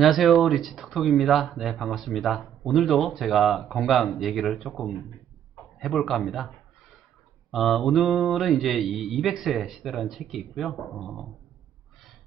안녕하세요. 리치 톡톡입니다. 네, 반갑습니다. 오늘도 제가 건강 얘기를 조금 해볼까 합니다. 어, 오늘은 이제 이 200세 시대라는 책이 있고요. 어,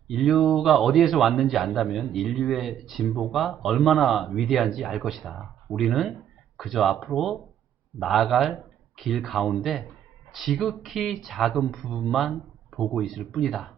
인류가 어디에서 왔는지 안다면 인류의 진보가 얼마나 위대한지 알 것이다. 우리는 그저 앞으로 나아갈 길 가운데 지극히 작은 부분만 보고 있을 뿐이다.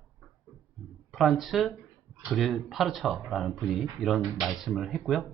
프란츠 그릴 파르처라는 분이 이런 말씀을 했고요.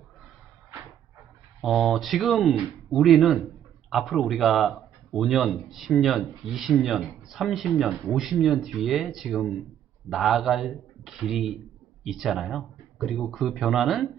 어, 지금 우리는 앞으로 우리가 5년, 10년, 20년, 30년, 50년 뒤에 지금 나아갈 길이 있잖아요. 그리고 그 변화는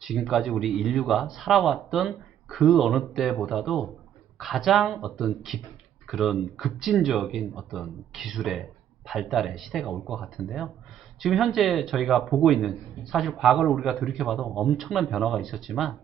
지금까지 우리 인류가 살아왔던 그 어느 때보다도 가장 어떤 깁, 그런 급진적인 어떤 기술의 발달의 시대가 올 것 같은데요. 지금 현재 저희가 보고 있는 사실 과거를 우리가 돌이켜봐도 엄청난 변화가 있었지만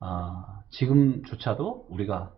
아, 지금조차도 우리가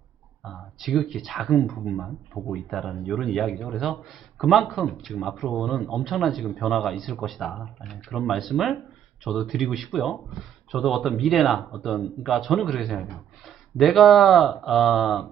아, 지극히 작은 부분만 보고 있다라는 이런 이야기죠. 그래서 그만큼 지금 앞으로는 엄청난 지금 변화가 있을 것이다. 예, 그런 말씀을 저도 드리고 싶고요. 저도 어떤 미래나 어떤 그러니까 저는 그렇게 생각해요. 내가 아,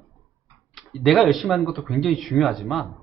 내가 열심히 하는 것도 굉장히 중요하지만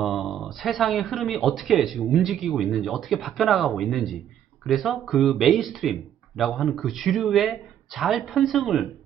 어, 세상의 흐름이 어떻게 지금 움직이고 있는지, 어떻게 바뀌어나가고 있는지, 그래서 그 메인스트림이라고 하는 그 주류에 잘 편승을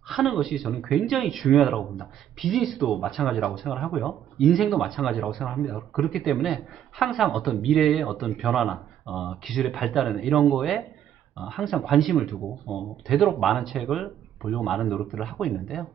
하는 것이 저는 굉장히 중요하다고 봅니다. 비즈니스도 마찬가지라고 생각을 하고요. 인생도 마찬가지라고 생각합니다. 그렇기 때문에 항상 어떤 미래의 어떤 변화나 어, 기술의 발달이나 이런 거에 어, 항상 관심을 두고 어, 되도록 많은 책을 보려고 많은 노력들을 하고 있는데요.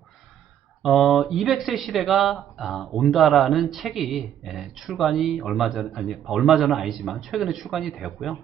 어, 200세 시대가 아, 온다라는 책이 예, 출간이 얼마 전 아니 얼마 전은 아니지만 최근에 출간이 되었고요.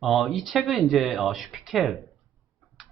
어, 이 책은 이제 어, 슈피켈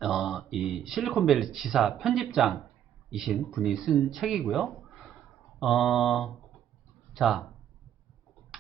어, 이 실리콘밸리 지사 편집장이신 분이 쓴 책이고요. 어, 자,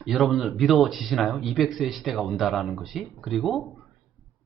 여러분들 믿어지시나요? 200세 시대가 온다라는 것이 그리고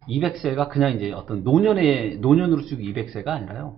200세가 그냥 이제 어떤 노년의 노년으로 쭉 200세가 아니라요.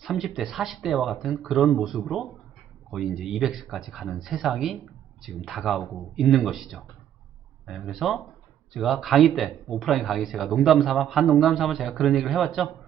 어, 30대, 40대와 같은 그런 모습으로 거의 이제 200세까지 가는 세상이 지금 다가오고 있는 것이죠. 네, 그래서 제가 강의 때, 오프라인 강의 제가 농담 삼아, 한 농담 삼아 제가 그런 얘기를 해왔죠.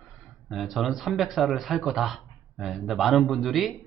네, 저는 300살을 살 거다. 네, 근데 많은 분들이,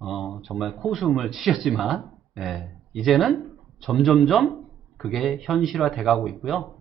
어, 정말 코웃음을 치셨지만, 네, 이제는 점점점 그게 현실화 돼 가고 있고요.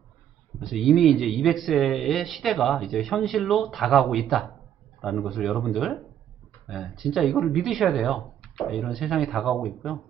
그래서 이미 이제 200세의 시대가 이제 현실로 다가오고 있다. 라는 것을 여러분들 예, 진짜 이거를 믿으셔야 돼요. 예, 이런 세상이 다가오고 있고요.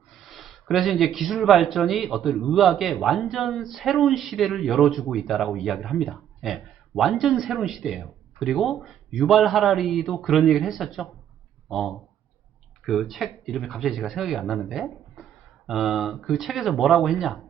그래서 이제 기술 발전이 어떤 의학의 완전 새로운 시대를 열어주고 있다라고 이야기를 합니다. 예, 완전 새로운 시대예요. 그리고 유발 하라리도 그런 얘기를 했었죠. 어, 그 책 이름이 갑자기 제가 생각이 안 나는데 어, 그 책에서 뭐라고 했냐?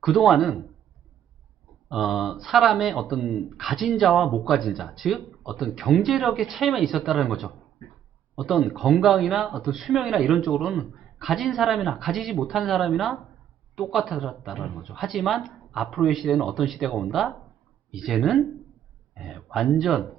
그동안은 어, 사람의 어떤 가진 자와 못 가진 자, 즉 어떤 경제력의 차이만 있었다는 거죠. 어떤 건강이나 어떤 수명이나 이런 쪽으로는 가진 사람이나 가지지 못한 사람이나 똑같았다는 거죠. 하지만 앞으로의 시대는 어떤 시대가 온다? 이제는 예, 완전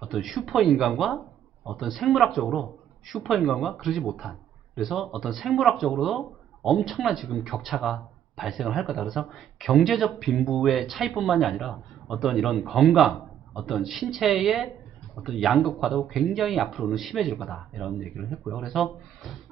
어떤 슈퍼 인간과 어떤 생물학적으로 슈퍼 인간과 그러지 못한 그래서 어떤 생물학적으로도 엄청난 지금 격차가 발생을 할 거다. 그래서 경제적 빈부의 차이뿐만이 아니라 어떤 이런 건강, 어떤 신체의 어떤 양극화도 굉장히 앞으로는 심해질 거다. 이런 얘기를 했고요. 그래서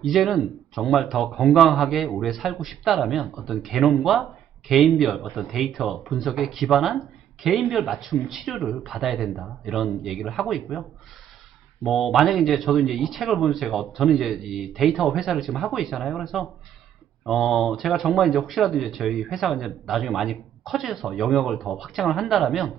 이제는 정말 더 건강하게 오래 살고 싶다라면 어떤 개놈과 개인별 어떤 데이터 분석에 기반한 개인별 맞춤 치료를 받아야 된다. 이런 얘기를 하고 있고요. 뭐, 만약에 이제 저도 이제 이 책을 보면서 제가, 저는 이제 이 데이터 회사를 지금 하고 있잖아요. 그래서 어, 제가 정말 이제 혹시라도 이제 저희 회사가 이제 나중에 많이 커져서 영역을 더 확장을 한다라면,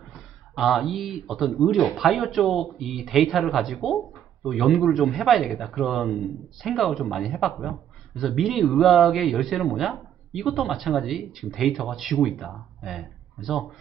아, 이 어떤 의료, 바이오 쪽 이 데이터를 가지고 또 연구를 좀 해봐야 되겠다. 그런 생각을 좀 많이 해봤고요. 그래서 미래 의학의 열쇠는 뭐냐? 이것도 마찬가지 지금 데이터가 쥐고 있다. 예. 그래서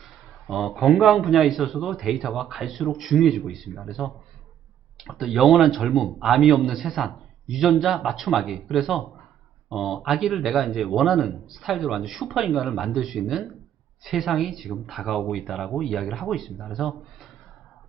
어, 건강 분야에 있어서도 데이터가 갈수록 중요해지고 있습니다. 그래서 어떤 영원한 젊음, 암이 없는 세상, 유전자 맞춤하기. 그래서 어, 아기를 내가 이제 원하는 스타일대로 완전 슈퍼 인간을 만들 수 있는 세상이 지금 다가오고 있다라고 이야기를 하고 있습니다. 그래서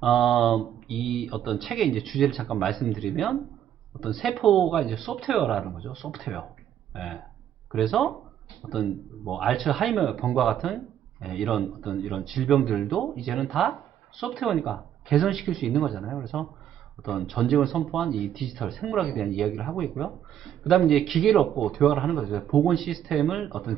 어, 이 어떤 책의 이제 주제를 잠깐 말씀드리면 어떤 세포가 이제 소프트웨어라는 거죠. 소프트웨어. 예. 그래서 어떤 뭐 알츠하이머 병과 같은 예, 이런 어떤 이런 질병들도 이제는 다 소프트웨어니까 개선시킬 수 있는 거잖아요. 그래서 어떤 전쟁을 선포한 이 디지털 생물학에 대한 이야기를 하고 있고요. 그 다음에 이제 기계를 얻고 대화를 하는 거죠. 보건 시스템을 어떤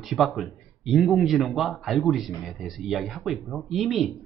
뒤바꿀 인공지능과 알고리즘에 대해서 이야기하고 있고요. 이미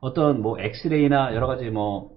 어떤 뭐 엑스레이나 여러 가지 뭐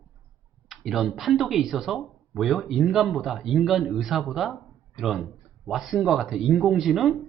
이런 판독에 있어서 뭐예요? 인간보다 인간 의사보다 이런 왓슨과 같은 인공지능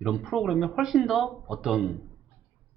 이런 프로그램이 훨씬 더 어떤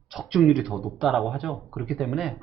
적중률이 더 높다라고 하죠. 그렇기 때문에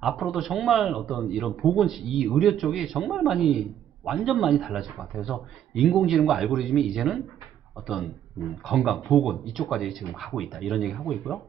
앞으로도 정말 어떤 이런 보건 이 의료 쪽이 정말 많이 완전 많이 달라질 것 같아요. 그래서 인공지능과 알고리즘이 이제는 어떤 음, 건강, 보건 이쪽까지 지금 가고 있다 이런 얘기 하고 있고요.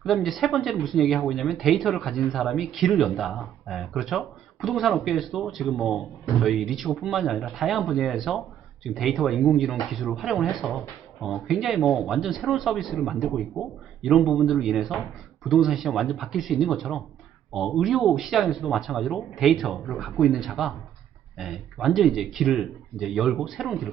그다음에 이제 세 번째는 무슨 얘기 하고 있냐면 데이터를 가진 사람이 길을 연다. 예, 그렇죠? 부동산 업계에서도 지금 뭐 저희 리치고뿐만이 아니라 다양한 분야에서 지금 데이터와 인공지능 기술을 활용을 해서 어, 굉장히 뭐 완전 새로운 서비스를 만들고 있고 이런 부분들을 인해서 부동산 시장 완전 바뀔 수 있는 것처럼 어, 의료 시장에서도 마찬가지로 데이터를 갖고 있는 자가 예, 완전 이제 길을 이제 열고 새로운 길을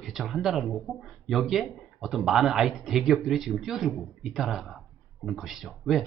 개척을 한다라는 거고 여기에 어떤 많은 IT 대기업들이 지금 뛰어들고 있다라는 것이죠. 왜?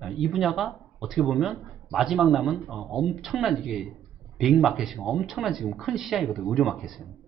아, 이 분야가 어떻게 보면 마지막 남은 어, 엄청난 이게 빅 마켓이 엄청난 지금 큰 시장이거든 의료 마켓은.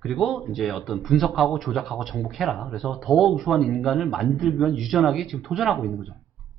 그리고 이제 어떤 분석하고 조작하고 정복해라. 그래서 더 우수한 인간을 만들기 위한 유전학에 지금 도전하고 있는 거죠.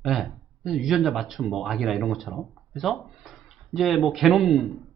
예. 그래서 유전자 맞춤 뭐 악이나 이런 것처럼. 그래서 이제 뭐 게놈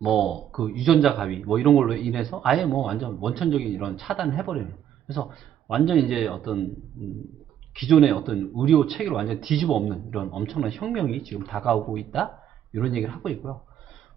뭐 그 유전자 가위 뭐 이런 걸로 인해서 아예 뭐 완전 원천적인 이런 차단을 해버리는. 그래서 완전 이제 어떤 음, 기존의 어떤 의료 체계를 완전 뒤집어 엎는 이런 엄청난 혁명이 지금 다가오고 있다. 이런 얘기를 하고 있고요.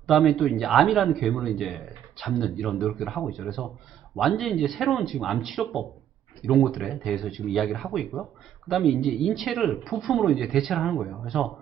그 다음에 또 이제 암이라는 괴물을 이제 잡는 이런 노력들을 하고 있죠. 그래서 완전 이제 새로운 지금 암 치료법 이런 것들에 대해서 지금 이야기를 하고 있고요. 그 다음에 이제 인체를 부품으로 이제 대체를 하는 거예요. 그래서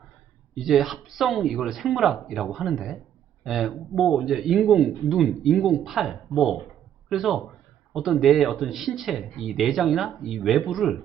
이제 합성 이걸 생물학이라고 하는데, 예, 뭐 이제 인공 눈, 인공 팔, 뭐 그래서 어떤 내 어떤 신체 이 내장이나 이 외부를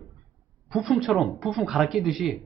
부품처럼 부품 갈아 끼듯이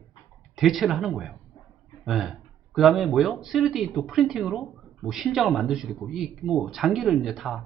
대체를 하는 거예요. 예. 그 다음에 뭐요? 3D 또 프린팅으로 뭐 심장을 만들 수도 있고 이 뭐 장기를 이제 다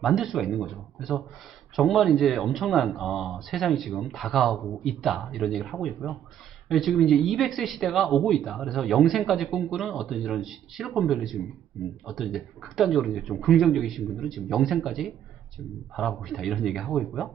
만들 수가 있는 거죠. 그래서 정말 이제 엄청난 어, 세상이 지금 다가오고 있다 이런 얘기를 하고 있고요. 예, 지금 이제 200세 시대가 오고 있다. 그래서 영생까지 꿈꾸는 어떤 이런 시- 실리콘밸리 지금 음, 어떤 이제 극단적으로 이제 좀 긍정적이신 분들은 지금 영생까지 지금 바라보고 있다 이런 얘기 하고 있고요.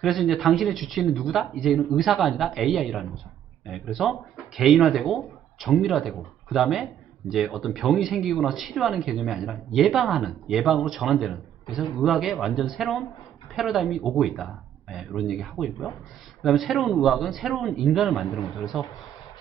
그래서 이제 당신의 주치의는 누구다? 이제는 의사가 아니라 AI라는 거죠. 예, 그래서 개인화되고 정밀화되고 그 다음에 이제 어떤 병이 생기고 나서 치료하는 개념이 아니라 예방하는 예방으로 전환되는 그래서 의학의 완전 새로운 패러다임이 오고 있다. 예, 이런 얘기 하고 있고요. 그 다음에 새로운 의학은 새로운 인간을 만드는 거죠. 그래서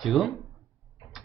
지금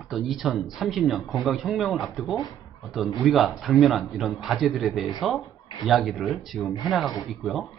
어떤 2030년 건강혁명을 앞두고 어떤 우리가 당면한 이런 과제들에 대해서 이야기들을 지금 해나가고 있고요.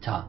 자,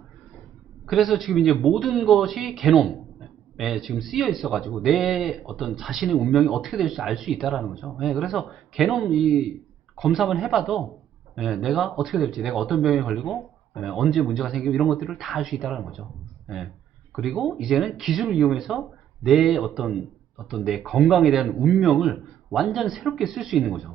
그래서 지금 이제 모든 것이 게놈에 지금 쓰여 있어가지고 내 어떤 자신의 운명이 어떻게 될지 알 수 있다라는 거죠. 예, 그래서 게놈 이 검사만 해봐도 예, 내가 어떻게 될지, 내가 어떤 병에 걸리고 예, 언제 문제가 생기고 이런 것들을 다 알 수 있다라는 거죠. 예, 그리고 이제는 기술을 이용해서 내 어떤 어떤 내 건강에 대한 운명을 완전 새롭게 쓸 수 있는 거죠.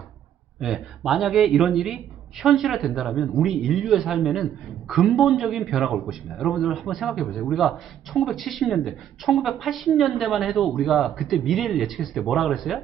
예, 만약에 이런 일이 현실화 된다면 우리 인류의 삶에는 근본적인 변화가 올 것입니다. 여러분들 한번 생각해 보세요. 우리가 1970년대, 1980년대만 해도 우리가 그때 미래를 예측했을 때 뭐라 그랬어요?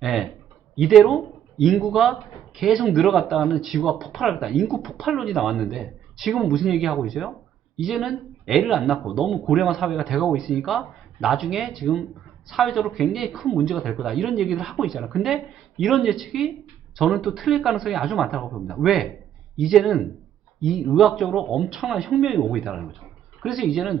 예, 이대로 인구가 계속 늘어갔다는 지구가 폭발하겠다. 인구 폭발론이 나왔는데 지금은 무슨 얘기하고 있어요? 이제는 애를 안 낳고 너무 고령화 사회가 돼가고 있으니까 나중에 지금 사회적으로 굉장히 큰 문제가 될 거다. 이런 얘기를 하고 있잖아. 근데 이런 예측이 저는 또 틀릴 가능성이 아주 많다고 봅니다. 왜? 이제는 이 의학적으로 엄청난 혁명이 오고 있다는 거죠. 그래서 이제는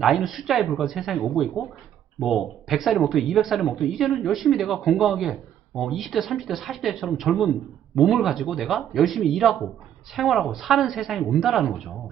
나이는 숫자에 불과한 세상이 오고 있고, 뭐, 100살이 먹든 200살이 먹든 이제는 열심히 내가 건강하게, 어, 20대, 30대, 40대처럼 젊은 몸을 가지고 내가 열심히 일하고 생활하고 사는 세상이 온다라는 거죠.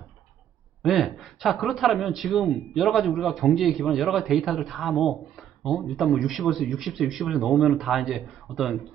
네. 자, 그렇다면 지금 여러 가지 우리가 경제에 기반한 여러 가지 데이터들 다 뭐, 어, 일단 뭐 60세, 60세, 60세 넘으면 다 이제 어떤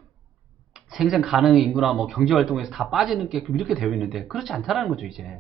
생생 가능한 인구나 뭐 경제 활동에서 다 빠지는 게 이렇게 되어 있는데 그렇지 않다라는 거죠, 이제.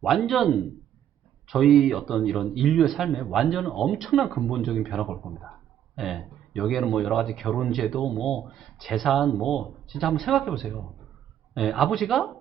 완전 저희 어떤 이런 인류의 삶에 완전 엄청난 근본적인 변화가 올 겁니다. 예. 여기에는 뭐 여러 가지 결혼제도, 뭐 재산, 뭐 진짜 한번 생각해 보세요. 예, 아버지가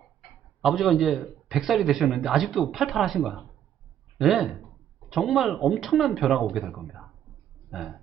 아버지가 이제 100살이 되셨는데 아직도 팔팔하신 거야. 예. 정말 엄청난 변화가 오게 될 겁니다. 예.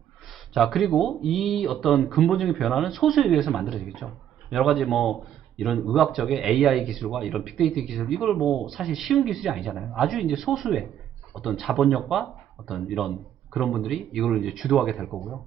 자, 그리고 이 어떤 근본적인 변화는 소수에 의해서 만들어지겠죠. 여러 가지 뭐 이런 의학적인 AI 기술과 이런 빅데이터 기술 이걸 뭐 사실 쉬운 기술이 아니잖아요. 아주 이제 소수의 어떤 자본력과 어떤 이런 그런 분들이 이걸 이제 주도하게 될 거고요.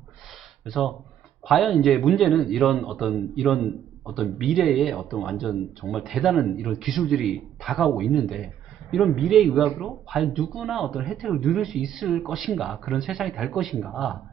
그래서 과연 이제 문제는 이런 어떤 이런 어떤 미래의 어떤 완전 정말 대단한 이런 기술들이 다가오고 있는데 이런 미래의 의학으로 과연 누구나 어떤 혜택을 누릴 수 있을 것인가 그런 세상이 될 것인가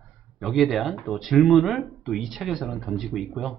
여기에 대한 또 질문을 또 이 책에서는 던지고 있고요.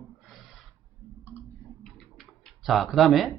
자, 그 다음에,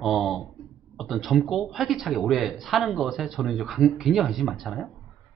어, 어떤 젊고 활기차게 오래 사는 것에 저는 이제 강- 굉장히 관심이 많잖아요.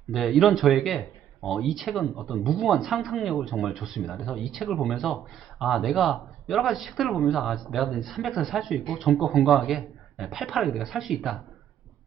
근데 이런 저에게, 어, 이 책은 어떤 무궁한 상상력을 정말 줬습니다. 그래서 이 책을 보면서, 아, 내가 여러 가지 책들을 보면서, 아, 내가 300살 살 수 있고, 젊고 건강하게, 예, 팔팔하게 내가 살 수 있다.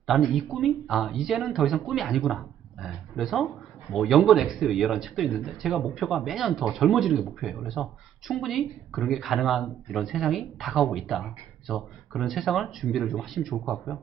나는 이 꿈이, 아, 이제는 더 이상 꿈이 아니구나. 예, 그래서, 뭐, 연건 X 이런 책도 있는데, 제가 목표가 매년 더 젊어지는 게 목표예요. 그래서 충분히 그런 게 가능한 이런 세상이 다가오고 있다. 그래서 그런 세상을 준비를 좀 하시면 좋을 것 같고요.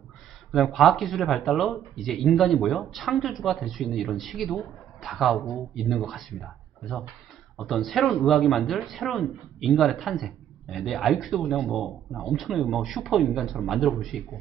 그 다음에 과학기술의 발달로 이제 인간이 모여 창조주가 될 수 있는 이런 시기도 다가오고 있는 것 같습니다. 그래서 어떤 새로운 의학이 만들 새로운 인간의 탄생. 예, 내 IQ도 그냥 뭐, 그냥 엄청나게 뭐 슈퍼 인간처럼 만들어 볼 수 있고,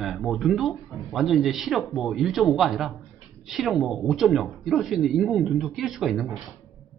예, 뭐 눈도 완전 이제 시력 뭐 1.5가 아니라 시력 뭐 5.0 이럴 수 있는 인공 눈도 낄 수가 있는 거고,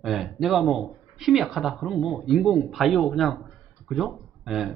예, 내가 뭐 힘이 약하다. 그럼 뭐 인공 바이오 그냥 그죠? 예,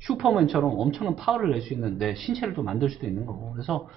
슈퍼맨처럼 엄청난 파워를 낼 수 있는 내 신체를 또 만들 수도 있는 거고. 그래서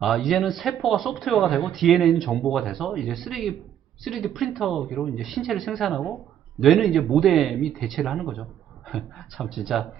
아, 이제는 세포가 소프트웨어가 되고 DNA는 정보가 돼서 이제 3D 3D 프린터기로 이제 신체를 생산하고 뇌는 이제 모뎀이 대체를 하는 거죠. 참 진짜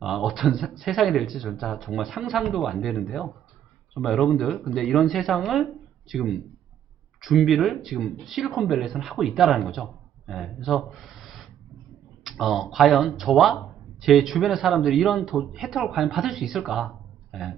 아, 어떤 세- 세상이 될지 진짜 정말 상상도 안 되는데요. 정말 여러분들 근데 이런 세상을 지금 준비를 지금 실리콘밸리에서는 하고 있다라는 거죠. 예, 그래서 어, 과연 저와 제 주변의 사람들이 이런 도- 혜택을 과연 받을 수 있을까? 예,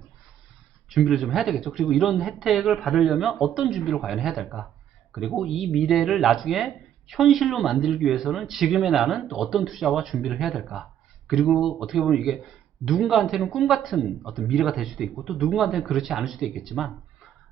준비를 좀 해야 되겠죠. 그리고 이런 혜택을 받으려면 어떤 준비를 과연 해야 될까? 그리고 이 미래를 나중에 현실로 만들기 위해서는 지금의 나는 또 어떤 투자와 준비를 해야 될까? 그리고 어떻게 보면 이게 누군가한테는 꿈 같은 어떤 미래가 될 수도 있고 또 누군가한테는 그렇지 않을 수도 있겠지만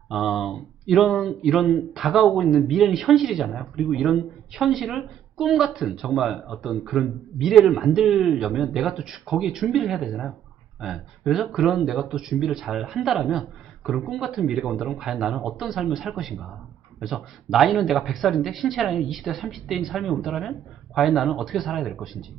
어, 이런, 이런 다가오고 있는 미래는 현실이잖아요. 그리고 이런 현실을 꿈 같은 정말 어떤 그런 미래를 만들려면 내가 또 주- 거기에 준비를 해야 되잖아요. 예, 그래서 그런 내가 또 준비를 잘 한다라면 그런 꿈 같은 미래가 온다면 과연 나는 어떤 삶을 살 것인가. 그래서 나이는 내가 100살인데 신체 나이는 20대, 30대인 삶이 온다면 과연 나는 어떻게 살아야 될 것인지.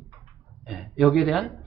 예, 여기에 대한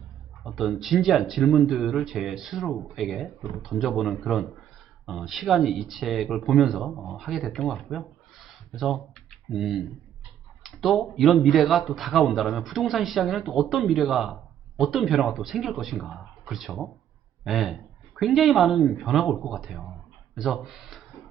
어떤 진지한 질문들을 제 스스로에게 또 던져보는 그런 어, 시간이 이 책을 보면서 어, 하게 됐던 것 같고요. 그래서 음, 또 이런 미래가 또 다가온다면 부동산 시장에는 또 어떤 미래가 어떤 변화가 또 생길 것인가 그렇죠? 예, 굉장히 많은 변화가 올 것 같아요. 그래서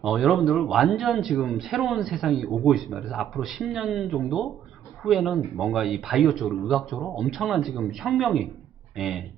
어, 여러분들 완전 지금 새로운 세상이 오고 있습니다. 그래서 앞으로 10년 정도 후에는 뭔가 이 바이오 쪽으로 의학 쪽으로 엄청난 지금 혁명이 예,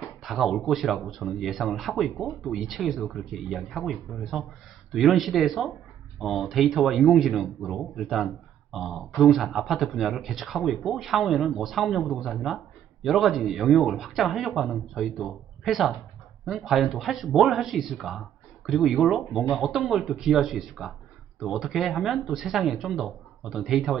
다가올 것이라고 저는 예상을 하고 있고 또 이 책에서도 그렇게 이야기하고 있고요. 그래서 또 이런 시대에서 어, 데이터와 인공지능으로 일단 어, 부동산 아파트 분야를 개척하고 있고 향후에는 뭐 상업용 부동산이나 여러 가지 영역을 확장하려고 하는 저희 또 회사는 과연 또 할 수 뭘 할 수 있을까? 그리고 이걸로 뭔가 어떤 걸 또 기여할 수 있을까? 또 어떻게 하면 또 세상에 좀 더 어떤 데이터와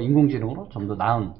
인공지능으로 좀 더 나은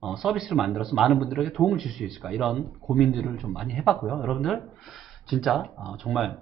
어, 서비스를 만들어서 많은 분들에게 도움을 줄 수 있을까 이런 고민들을 좀 많이 해봤고요. 여러분들 진짜 어, 정말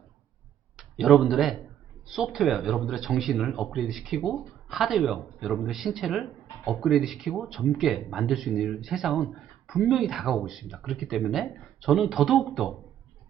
여러분들의 소프트웨어, 여러분들의 정신을 업그레이드 시키고 하드웨어, 여러분들의 신체를 업그레이드 시키고 젊게 만들 수 있는 세상은 분명히 다가오고 있습니다. 그렇기 때문에 저는 더더욱더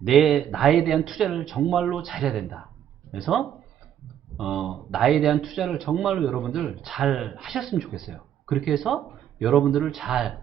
내 나에 대한 투자를 정말로 잘해야 된다. 그래서 어, 나에 대한 투자를 정말로 여러분들 잘 하셨으면 좋겠어요. 그렇게 해서 여러분들을 잘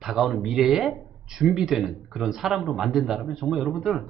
다가오는 미래에 준비되는 그런 사람으로 만든다면 정말 여러분들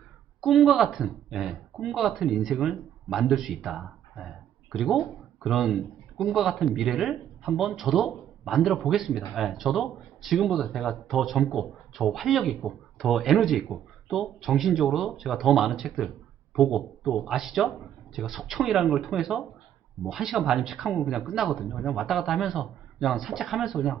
꿈과 같은 예, 꿈과 같은 인생을 만들 수 있다. 예, 그리고 그런 꿈과 같은 미래를 한번 저도 만들어 보겠습니다. 예, 저도 지금보다 제가 더 젊고 더 활력 있고 더 에너지 있고 또 정신적으로 제가 더 많은 책들 보고 또 아시죠? 제가 속청이라는 걸 통해서 뭐한 시간 반이면 책한권 그냥 끝나거든요. 그냥 왔다 갔다 하면서 그냥 산책하면서 그냥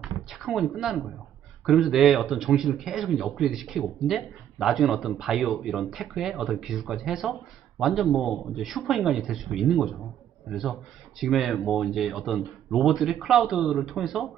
책 한 권이 끝나는 거예요. 그러면서 내 어떤 정신을 계속 이제 업그레이드 시키고 근데 나중에는 어떤 바이오 이런 테크의 어떤 기술까지 해서 완전 뭐 이제 슈퍼 인간이 될 수도 있는 거죠. 그래서 지금의 뭐 이제 어떤 로봇들이 클라우드를 통해서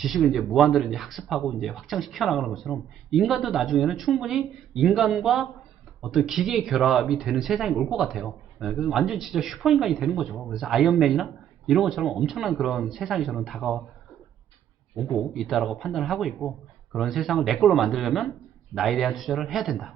지식을 이제 무한대로 이제 학습하고 이제 확장시켜 나가는 것처럼 인간도 나중에는 충분히 인간과 어떤 기계의 결합이 되는 세상이 올 것 같아요. 네, 완전 진짜 슈퍼 인간이 되는 거죠. 그래서 아이언맨이나 이런 것처럼 엄청난 그런 세상이 저는 다가오고 있다라고 판단을 하고 있고 그런 세상을 내 걸로 만들려면 나에 대한 투자를 해야 된다.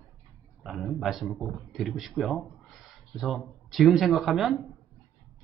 라는 말씀을 꼭 드리고 싶고요. 그래서 지금 생각하면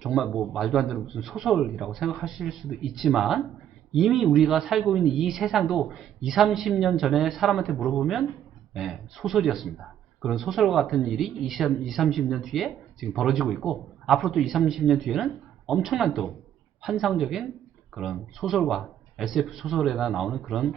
정말 뭐 말도 안 되는 무슨 소설이라고 생각하실 수도 있지만 이미 우리가 살고 있는 이 세상도 2, 30년 전에 사람한테 물어보면 예, 소설이었습니다. 그런 소설과 같은 일이 20, 2, 30년 뒤에 지금 벌어지고 있고 앞으로 또 2, 30년 뒤에는 엄청난 또 환상적인 그런 소설과 SF 소설에나 나오는 그런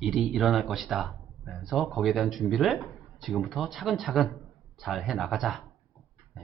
일이 일어날 것이다. 그래서 거기에 대한 준비를 지금부터 차근차근 잘 해 나가자.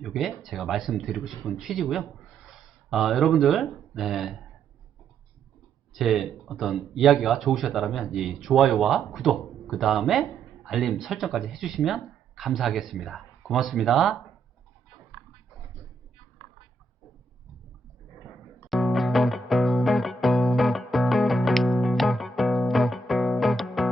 이게 제가 말씀드리고 싶은 취지고요. 아, 여러분들 네, 제 어떤 이야기가 좋으셨다면 이 좋아요와 구독 그 다음에 알림 설정까지 해주시면 감사하겠습니다. 고맙습니다.